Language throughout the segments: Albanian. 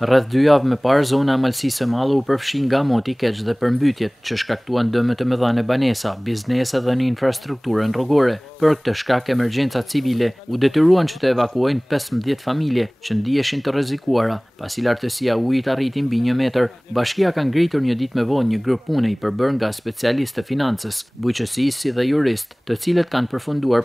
Rreth dy javë me parë zona e Malësisë së Madhe u përfshi nga moti i keq dhe përmbytjet, që shkaktuan dëme të mëdha në banesa, biznese dhe në infrastrukturën rrugore. Për këtë shkak emergjencat civile u detyruan që të evakuojnë pesëmbëdhjetë familje që ndiheshin të rrezikuara, pasi lartësia e ujit arriti mbi një metër. Bashkia ka ngritur një ditë më vonë një grup pune i përbërë nga specialistë të financës, bujqësisë si dhe juristë, të cilët kanë përfunduar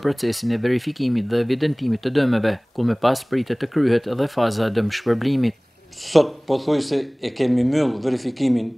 procesin e verifikimit dhe evidentimit të dëmeve. ku më pas pritet të kryhet dhe faza e dëmshpërblimit. Sot pothuajse e kemi myllë verifikimin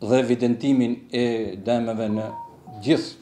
dhe evidentimin e dëmeve në gjithë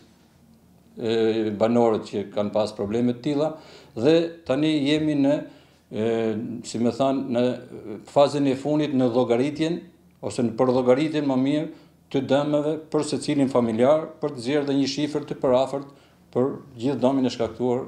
banorët që kanë pas probleme të tilla dhe tani jemi në, si me thanë, në fazën e funit në llogaritjen ose në përllogaritjen më mirë të dëmeve për secilin familjar për të nxjerrë dhe një shifër të përafërt për gjithë dëmin e shkaktuar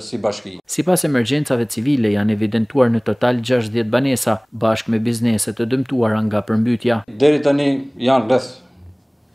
si bashki. Sipas emergjencave civile janë evidentuar në total gjashtëdhjetë banesa, bashkë me biznese të dëmtuara nga përmbytja. Deri tani janë rreth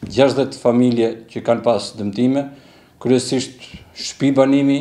gjashtëdhjetë familje që kanë pas dëmtime, kryesisht shtëpi banimi,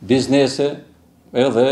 biznese edhe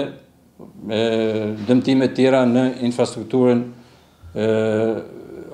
dëmtime tjera në infrastrukturën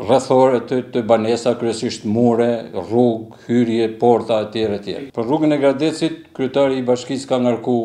rrethore te banesa, kryesisht mure, rrugë, hyrje, porta etj etj. Për rrugën e Gradecit, kryetari i bashkisë ka ngarku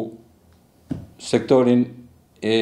sektorin e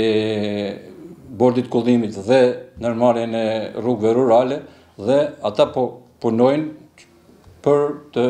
bordit kullimit dhe nërmarrjen e rrugëve rurale dhe ata po punojnë për të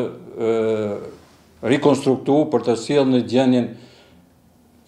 rikonstruktu, për të sjellë në gjenjen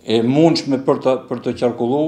e mundshme për të për të qarkullu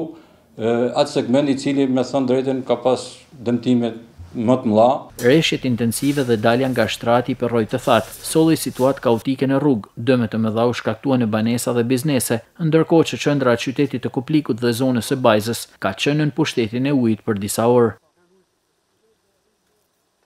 atë segment i cili me thënë drejtën ka pas dëmtime më të mëdha. Reshjet intensive dhe dalja nga shtrati i Përroit të Thatë, solli situatë kaotike në rrugë, dëme të mëdha u shkaktuan në banesa dhe biznese, ndërkohë që qendra e qytetit të Koplikut dhe zonës së Bajzës ka qenë nën pushtetin e ujit për disa orë.